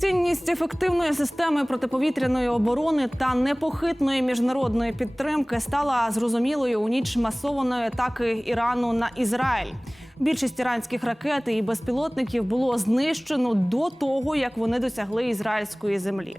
Цінність ефективної системи протиповітряної оборони та непохитної міжнародної підтримки стала зрозумілою у ніч масованої атаки Ірану на Ізраїль. Більшість іранських ракет і безпілотників було знищено до того, як вони досягли ізраїльської землі.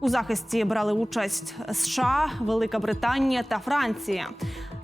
У захисті брали участь США, Велика Британія та Франція.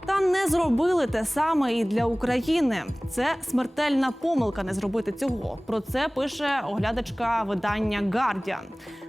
Та не зробили те саме і для України. Це смертельна помилка не зробити цього. Про це пише оглядачка видання Guardian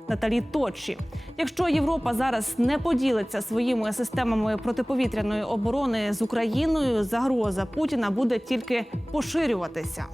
Наталі Точі. Якщо Європа зараз не поділиться своїми системами протиповітряної оборони з Україною, загроза Путіна буде тільки поширюватися.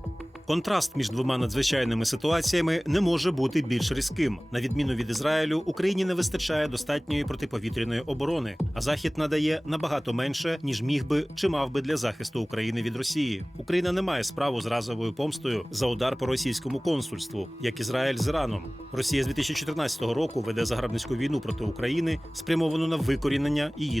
Контраст між двома надзвичайними ситуаціями не може бути більш різким. На відміну від Ізраїлю, Україні не вистачає достатньої протиповітряної оборони, а Захід надає набагато менше, ніж міг би чи мав би для захисту України від Росії. Україна не має справу з разовою помстою за удар по російському консульству, як Ізраїль з Іраном. Росія з 2014 року веде загарбницьку війну проти України, спрямовану на викорінення її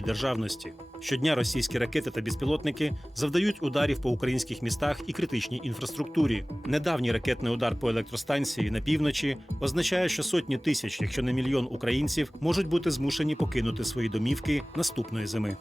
державності. Щодня російські ракети та безпілотники завдають ударів по українських містах і критичній інфраструктурі. Недавній ракетний удар по електростанції на півночі означає, що сотні тисяч, якщо не мільйон українців, можуть бути змушені покинути свої домівки наступної зими.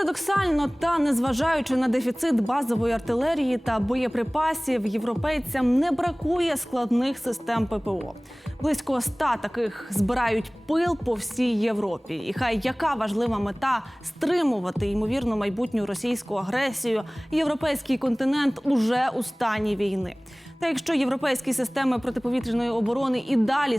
Парадоксально та незважаючи на дефіцит базової артилерії та боєприпасів, європейцям не бракує складних систем ППО. Близько ста таких збирають пил по всій Європі. І хай яка важлива мета стримувати ймовірну майбутню російську агресію, європейський континент уже у стані війни. Та якщо європейські системи протиповітряної оборони і далі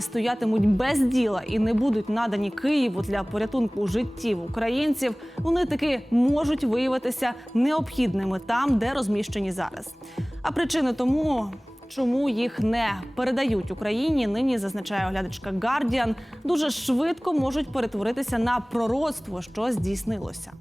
стоятимуть без діла і не будуть надані Києву для порятунку життів українців, вони таки можуть виявитися необхідними там, де розміщені зараз. А причини тому. Чому їх не передають Україні? Нині зазначає оглядачка Guardian, дуже швидко можуть перетворитися на пророцтво, що здійснилося.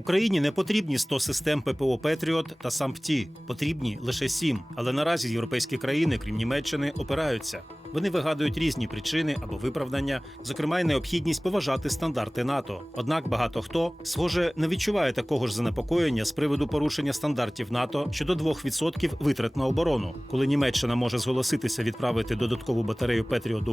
Україні не потрібні 100 систем ППО Петріот та САМПТІ. Потрібні лише 7. Але наразі європейські країни, крім Німеччини, опираються. Вони вигадують різні причини або виправдання, зокрема й необхідність поважати стандарти НАТО. Однак багато хто, схоже, не відчуває такого ж занепокоєння з приводу порушення стандартів НАТО щодо 2% витрат на оборону, коли Німеччина може зголоситися відправити додаткову батарею Петріот до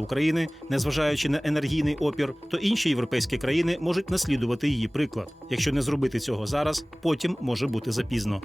України, незважаючи на енергійний опір, то інші європейські країни можуть наслідувати її приклад. Якщо не зробити цього зараз, потім може бути запізно.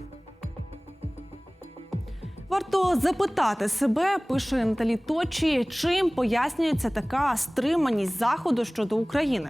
Запитати себе, пише Наталі Точі, чим пояснюється така стриманість заходу щодо України,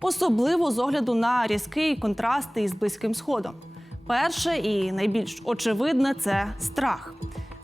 особливо з огляду на різкий контраст із близьким сходом. Перше і найбільш очевидне це страх.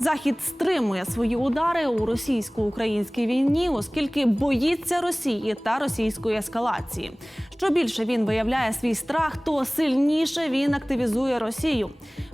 Захід стримує свої удари у російсько-українській війні, оскільки боїться Росії та російської ескалації. Що більше він виявляє свій страх, то сильніше він активізує Росію.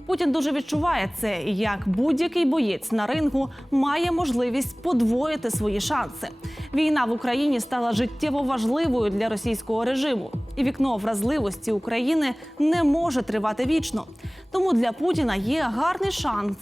Путін дуже відчуває це, як будь-який боєць на рингу має можливість подвоїти свої шанси. Війна в Україні стала життєво важливою для російського режиму, і вікно вразливості України не може тривати вічно. Тому для Путіна є гарний шанс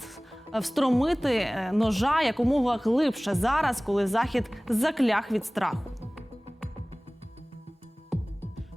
встромити е, ножа якомога глибше зараз, коли захід заклях від страху.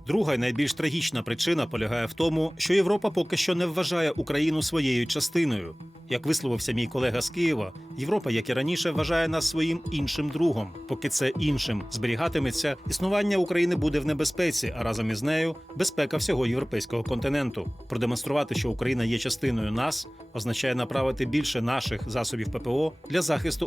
Друга і найбільш трагічна причина полягає в тому, що Європа поки що не вважає Україну своєю частиною. Як висловився мій колега з Києва, Європа, як і раніше, вважає нас своїм іншим другом. Поки це іншим зберігатиметься, існування України буде в небезпеці, а разом із нею безпека всього європейського континенту. Продемонструвати, що Україна є частиною нас, означає направити більше наших засобів ППО для захисту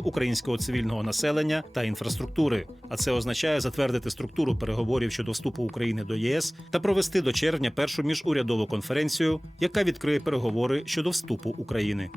українського цивільного населення та інфраструктури. А це означає затвердити структуру переговорів щодо вступу України до ЄС та провести до червня першу міжурядову конференцію, яка відкриє переговори щодо вступу України.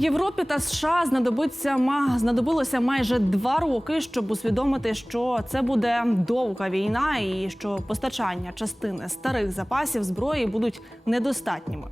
Європі та США знадобиться знадобилося майже два роки, щоб усвідомити, що це буде довга війна, і що постачання частини старих запасів зброї будуть недостатніми.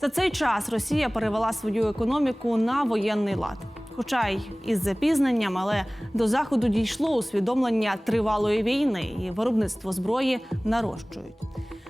За цей час Росія перевела свою економіку на воєнний лад. Хоча й із запізненням, але до заходу дійшло усвідомлення тривалої війни, і виробництво зброї нарощують.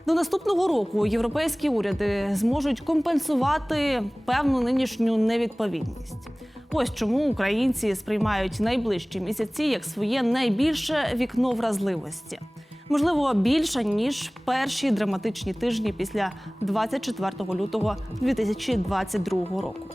До наступного року європейські уряди зможуть компенсувати певну нинішню невідповідність. Ось чому українці сприймають найближчі місяці як своє найбільше вікно вразливості. Можливо, більше ніж перші драматичні тижні після 24 лютого 2022 року.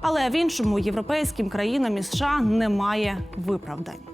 Але в іншому європейським країнам і США немає виправдань.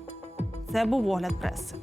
Це був огляд преси.